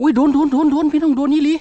อุ้ยโดนโดนโดนโดนพี่น้องโดนนี่ลี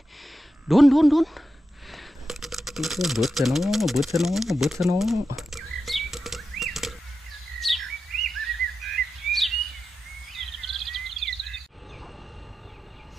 โดนโดนโดนเบิดซะน้องเบิดซะน้องเบิดซะน้อง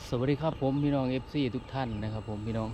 สวัสดีครับผมพี่น้องเอฟซีทุกท่านนะครับ ผมพี่น้อง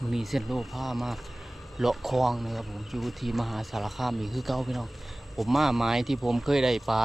มันนี้เส้นโลผ้ามาเลาะคลองนะครับผมอยู่ที่มหาสารคามอีกคือเก้าพี่น้อง ผมมาไม้ที่ผมเคยได้ปลา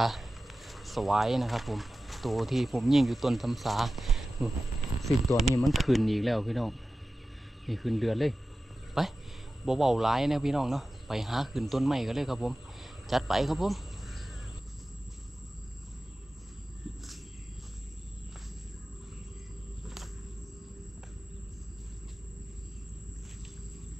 สวายนะครับ ผมตัวที่ผมยิงอยู่ต้นทำสา ซึ่งตัวนี้มันขึ้นอีกแล้วพี่น้อง นี่ขึ้นเดือนเลย ไปเบาๆร้ายนะพี่น้องเนาะ ไปหาขึ้นต้นไม้กันเลยครับผม จัดไปครับผม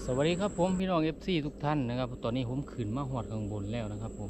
ส วัสดีครับผมพี่น้อง FC ทุกท่านนะครับ ตอนนี้ผมขึ้นมาหอดข้างบนแล้วนะครับผม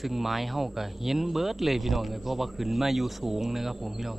ซึ่งไม้เฮาก็เห็นเบิร์ดเลยพี่น้องเลยเพราะว่าขึ้นมาอยู่สูงนะครับ ผมพี่น้อง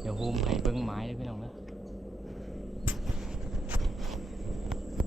เดี๋ยวผมให้เบิ้งไม้เลยพี่น้องนะ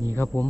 นี่ครับผม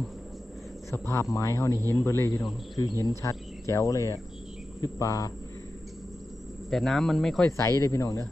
สภาพไม้เฮานี่เห็นเบิร์ดเลยพี่น้องคือเห็นชัดแจ๋วเลยอะคือปลาแต่น้ำมันไม่ค่อยใสเลยพี่น้องเนอะ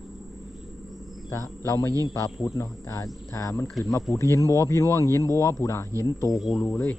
แต่เรามายิ่งปลาพุดเนาะแต่ถ้ามันขึ้นมาพุดเห็นบัวพี่น้องเห็นบัวพุดอะเห็นโตโคโลเลย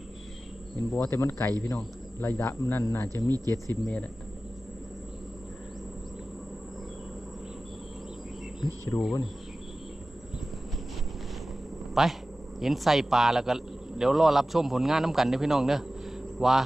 เห็นบัวแต่มันไก่พี่น้อง ระยะนั่นน่าจะมีเจ็ดสิบเมตรอะเฮ้ยจะดูวะนี่ไป เห็นใส่ปลาแล้วก็เดี๋ยวรอรับชมผลงานน้ำกันเด้พี่น้องเด้อว่า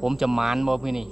ผมจะมานบ่พี่นี่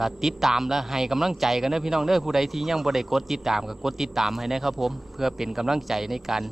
ก็ติดตามแล้วให้กำลังใจกันเด้อพี่น้องเด้อผู้ใดที่ยังบ่ได้กดติดตามก็กดติดตามให้นะครับผมเพื่อเป็นกำลังใจในการ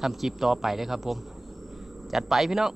ทำคลิปต่อไปนะครับผม จัดไปพี่น้อง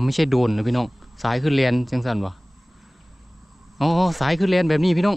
ผมไม่ใช่โดนนะพี่น้อง สายขึ้นเรียนจังสันวะอ๋อสายขึ้นเรียนแบบนี้พี่น้อง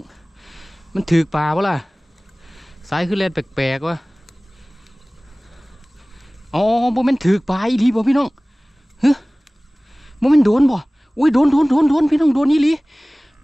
มันถือปลาวะล่ะ สายขึ้นเรียนแปลกๆวะอ๋อโมเมนถือปลาอีหลีบ่พี่น้องเฮ้ยโมเมนโดนบ่อุ้ยโดนโดนโดนโดนพี่น้องโดนอีหลี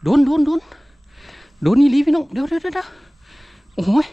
โดนโดนโดนโดนอีหลีพี่น้องเดี๋ยวเดี๋ยวเดี๋ยวโอ้โหย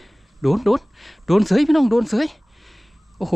โดนโดนโดนเสยพี่น้องโดนเสยโอ้โห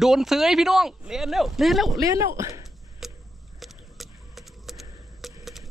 โดนเสือยพี่น้องเลียนแล้วเลียนแล้วเลียนแล้ว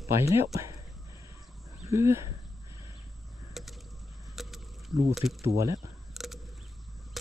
ไปแล้วเออรู้สึกตัวแล้ว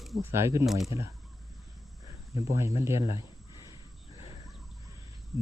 โอ้สายขึ้นหน่อยเท่าละเดี๋ยวบ่ให้มันเลียนไหลาย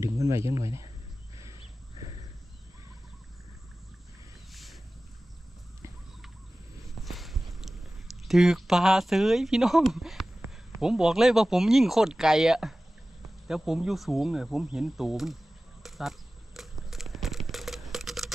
ดึงมันไว้จังหน่อยนะถือกปลาเสยพี่น้อง ผมบอกเลยว่าผมยิ่งโคตรไกลอะแต่ผมอยู่สูงเนี่ยผมเห็นตัวมันสัตว์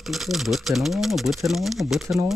โอ้โหเบิดซะเน้องเบิดซะเน้องเบิดซะเน้อง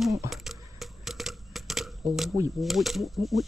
โอ้ยโอ้ยโอ้ยโอ้ย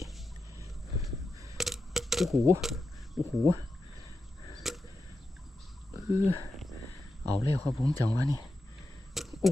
โอ้โหโอ้โหเออเอาแล้วครับผมจังหวะนี้โอ้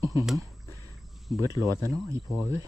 อื้อหือเบิดหลอดซะเนาะอีพอเอ้ย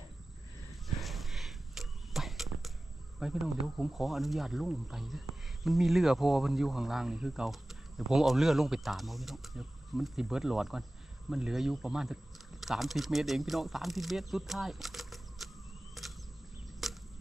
ไปพี่น้องเดี๋ยวผมขออนุญาตลงไปเด้อมันมีเรือพอมันอยู่ข้างล่างนี่คือเก่าเดี๋ยวผมเอาเรือลงไปตามเอาพี่น้องเดี๋ยวมันสิเบิร์ดหลอดก่อน มันเหลืออยู่ประมาณสักสามสิบเมตรเองพี่น้องสามสิบเมตรสุดท้าย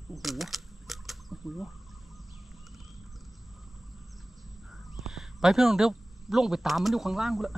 โอ้โหโอ้โหไปพี่น้องเดี๋ยวลงไปตามมันอยู่ข้างล่างกูละ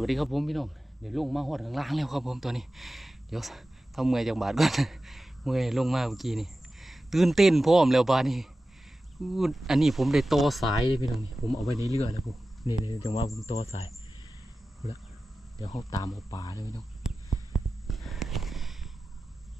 วัสดีครับผมพี่น้องเดี๋ยวลงมาหอดข้างล่างแล้วครับผมตัวนี้ เดี๋ยวทำเมื่อยจากบาทก่อนเมื่อยลงมาเมื่อกี้นี่ตื่นเต้นพร้อมแล้วบาดนี้อู้อันนี้ผมได้ต่อสายเลยพี่น้องนี่ผมเอาไว้ในเรือแล้วผมนี่เลยจังว่าผมต่อสายเอาละเดี๋ยวเขาตามเอาปลาเลยพี่น้อง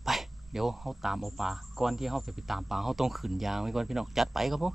ไป เดี๋ยวเขาตามเอาปลาก่อนที่เขาจะไปตามปลาเขาต้องขึ้นยางไว้ก่อนพี่น้องจัดไปครับผม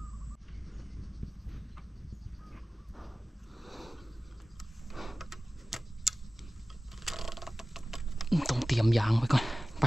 ต้องเตรี ยมยางไว้ก่อน ไป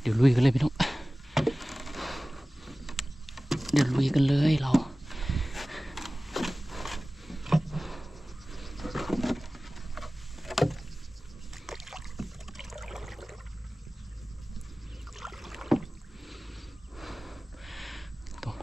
เดี๋ยวลุยกันเลยพี่น้อง เดี๋ยวลุยกันเลยเรา ต้อง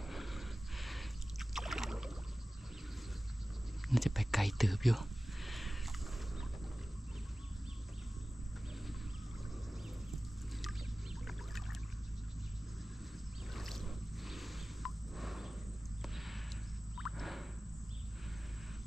มันจะไปไกลเติบอยู่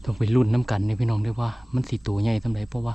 ต้องไปรุ่นน้ำกันเนี่ยพี่น้องด้วยว่ามันสีตัวใหญ่ทำไรเพราะว่า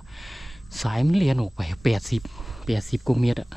สายมันเลียนออกไปแปดสิบแปดสิบกว่าเมตรอะ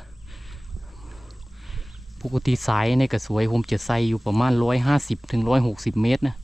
ปกติสายในกระสวยผมจะใส่อยู่ประมาณร้อยห้าสิบถึงร้อยหกสิบเมตรนะ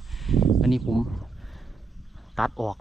อันนี้ผมตัดออก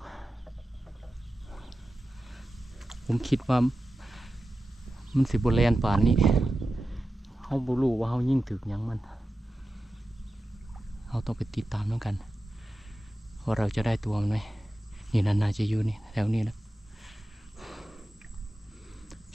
ผมคิดว่า มันสิบแลนป่านนี้เขาบรู้ว่าเขายิ่งถึกยังมันเขาต้องไปติดตามแล้วกัน ว่าเราจะได้ตัวมันไหมนี่นานๆจะอยู่นี่แถวนี้นะ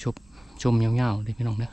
ชุบชมยาวๆเลยพี่น้องนะ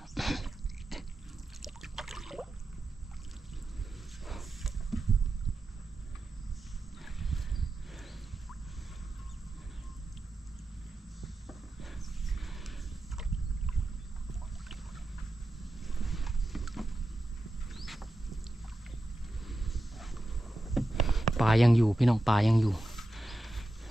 ปลายังอยู่ พี่น้องปลายังอยู่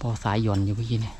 พอสายหย่อนอยู่เมื่อกี้เนี่ย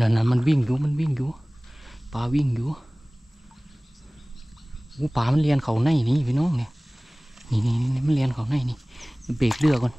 นั่นน่ะมันวิ่งอยู่มันวิ่งอยู่ปลาวิ่งอยู่อู้ปลามันเลียนเขาในนี่พี่น้องเนี่ยนี่นี่นี่มันเลียนเขาในนี่เบรกเรือก่อน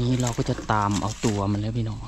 นี้เราก็จะตามเอาตัวมันแล้วพี่น้อง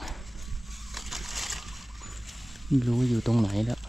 ไม่รู้อยู่ตรงไหนแล้ว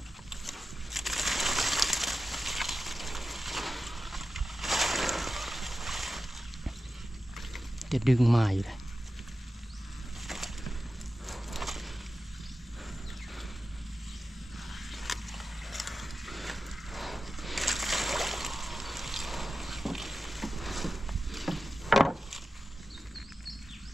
จะดึงมาอยู่เลย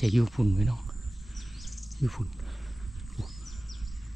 จะอยู่ฝุ่นไว้น้องอยู่ฝุ่น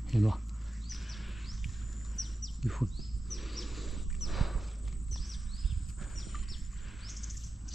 เห็นบ่อยู่พุ่น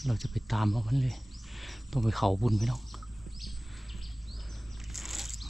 เราจะไปตามเอามันเลย ต้องไปเขาบุญพี่น้อง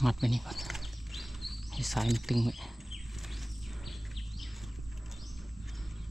มัดไว้นี่ก่อนให้สายมันตึงไว้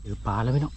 เจอปลาแล้วพี่น้อง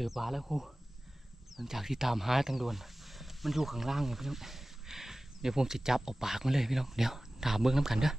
เจอปลาแล้วครูหลังจากที่ตามหาตั้งโดน มันอยู่ข้างล่างไงพี่น้องเดี๋ยวผมจะจับเอาปากมันเลยพี่น้องเดี๋ยวถามเบื้องน้ำกันเด้อ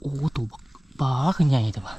โอ้ตัวปลาขึ้นใหญ่แต่ว่า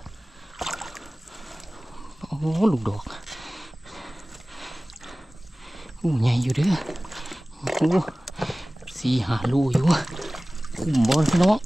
โอ้ลูกดอกโอ้ใหญ่อยู่เด้อโอ้สี่หาลูอยู่คุ้มบอลพี่น้อง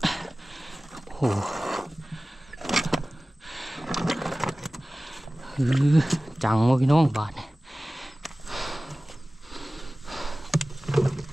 โอ้เออ จังวะพี่น้องบาทเนี่ย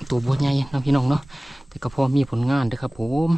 ตัวบัวใหญ่นะพี่น้องเนาะแต่ก็พอมีผลงานด้อครับผม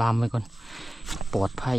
ลามไปก่อนปลอดภัย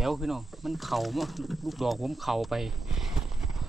แก้วพี่น้องมันเข่ามาลูกดอกผมเข่าไป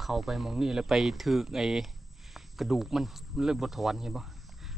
เข่าไปมองนี่แล้วไปถือไอ้กระดูกมันมันเลยบดถอนเห็นปะ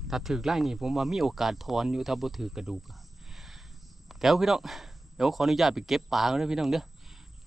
ถ้าถือไล่นี่ผมว่ามีโอกาสถอนอยู่ถ้าบดถือกระดูกแก้วพี่น้องเดี๋ยวขออนุญาตไปเก็บปลาก่อนนะพี่น้องเด้อ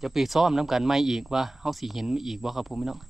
จะไปซ่อมน้ำกันไม่อีกว่าเขาสีเห็นไม่อีกว่าครับผมพี่น้อง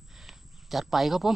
จัดไปครับผม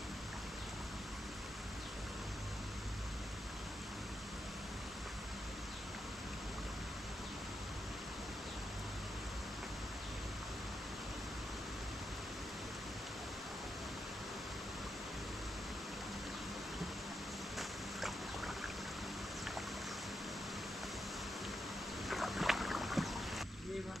นี่มั้ย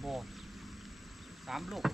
โบสามลูก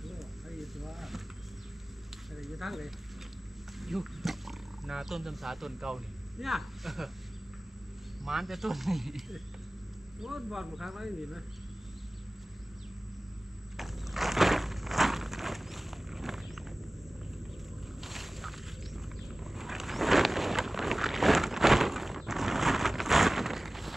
โอ้ไอ้ตัวอะไรอยู่ทั้งเลย นา ต้นจำสาต้นเก่านี่เนี่ยมานแต่ต้นนี่โอ้บอลมาครั้งไรนี่ไหม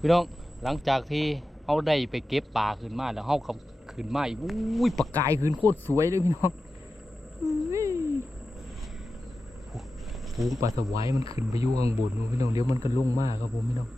พี่น้องหลังจากที่ เขาได้ไปเก็บปลาขึ้นมาแล้วเขากับขึ้นมาอีกอุ้ยปลากายขึ้นโคตรสวยเลยพี่น้องอุ้ยโอ้โหปลาสวายมันขึ้นไปอยู่ข้างบนนะพี่น้องเดี๋ยวมันก็ลงมากครับผมพี่น้อง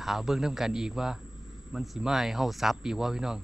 ถามเบิ้องน้ำกันอีกว่า มันสิมาให้เฮาซับอีกว่าพี่น้อง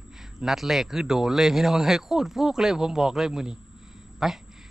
นัดแรกคือโดนเลยพี่น้องให้โคตรฟุกเลยผมบอกเลยมือนี้ไป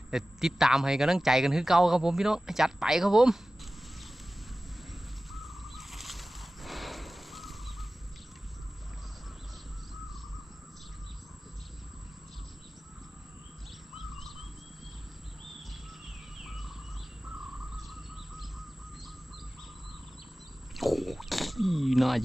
เดี๋ยวติดตามให้กำลังใจกันคือเก่าครับผมพี่น้องจัดไปครับผม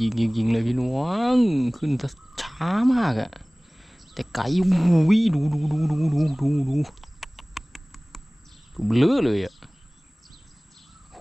ยิงยิงยิงเลยพี่น้อง ขึ้นช้ามากอะแต่ไก่หูวิดูดูดูดูดูดูดูผมเลือเลยอะโห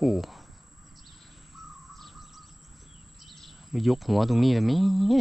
มายกหัวตรงนี้เลยไหม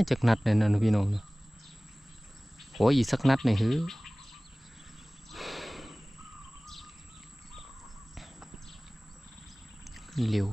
จักนัดเลยนะพี่น้องโหอีกสักนัดหน่อยเฮ้นเร็ว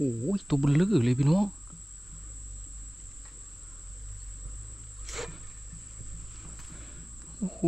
ตัวเบลลือเลยพี่น้องโอ้โห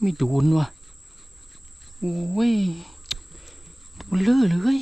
ไม่โดนว่ะโอ้ยตัวเบลอเลย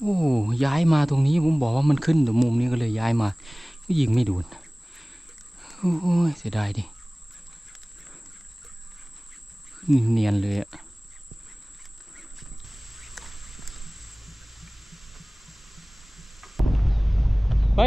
โอ้ย้ายมาตรงนี้ผมบอกว่ามันขึ้นตรงมุมนี้ก็เลยย้ายมาก็ยิงไม่โดนโอ้ยเสียดายดิขึ้นเนียนเลยอะไป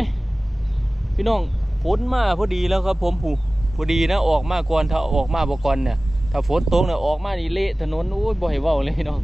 พี่น้องฝนมาพอดีแล้วครับ ผมผูพอดีนะออกมาก่อนถ้าออกมาบก่อนเนี่ยถ้าฝนตกเนี่ยออกมานี่เละถนนโอ้ยบ่ให้เว้าเลยพี่น้อง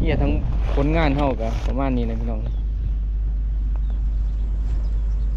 เนี่ยทั้งผลงานเฮาก็ประมาณนี้นะพี่น้อง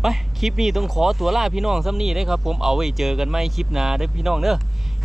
ไปคลิปนี้ต้องขอตัวลาพี่น้องซ้ำนี่ได้ครับ ผมเอาไว้เจอกันไม่คลิปหน้าเด้พี่น้องเด้อ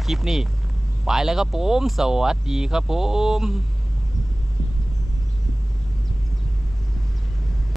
คลิปนี้ไปแล้วครับผม สวัสดีครับผม